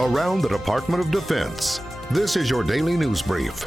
around the Department of Defense. This is your daily news brief.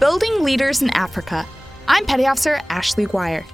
Building Leaders in Africa. I'm Petty Officer Ashley Guire.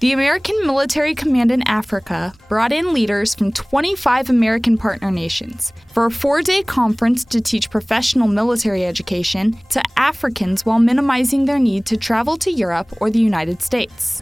The American Military Command in Africa brought in leaders from 25 American partner nations for a four day conference to teach professional military education to Africans while minimizing their need to travel to Europe or the United States.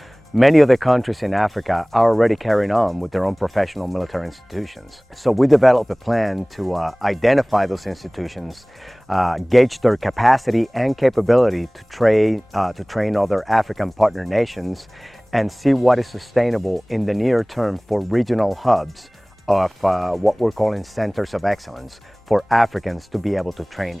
Many other countries in Africa are already carrying on with their own professional military institutions. So we developed a plan to uh, identify those institutions, uh, gauge their capacity and capability to train, uh, to train other African partner nations, and see what is sustainable in the near term for regional hubs of uh, what we're calling centers of excellence for Africans to be able to train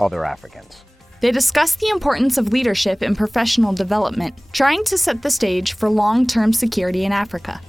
other Africans. They discussed the importance of leadership in professional development, trying to set the stage for long term security in Africa.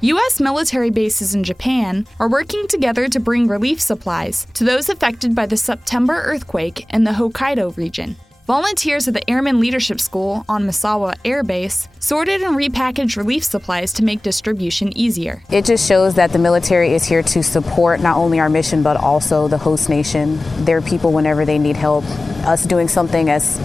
U.S. military bases in Japan are working together to bring relief supplies to those affected by the September earthquake in the Hokkaido region. Volunteers at the Airman Leadership School on Misawa Air Base sorted and repackaged relief supplies to make distribution easier. It just shows that the military is here to support not only our mission but also the host nation. Their people whenever they need help. Us doing something as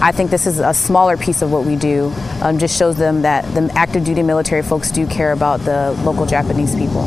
I think this is a smaller piece of what we do. Um, just shows them that the active duty military folks do care about the local Japanese people.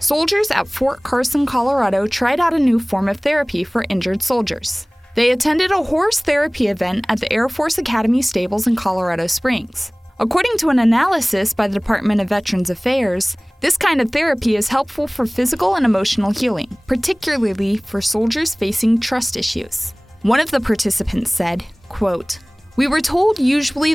Soldiers at Fort Carson, Colorado tried out a new form of therapy for injured soldiers. They attended a horse therapy event at the Air Force Academy stables in Colorado Springs. According to an analysis by the Department of Veterans Affairs, this kind of therapy is helpful for physical and emotional healing, particularly for soldiers facing trust issues. One of the participants said, quote, We were told usually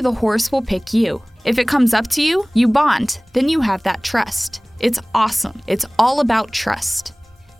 the horse will pick you. If it comes up to you, you bond, then you have that trust. It's awesome. It's all about trust.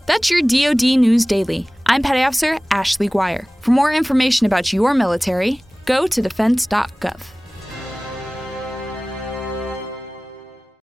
That's your DoD News Daily. I'm Petty Officer Ashley Guire. For more information about your military, go to defense.gov.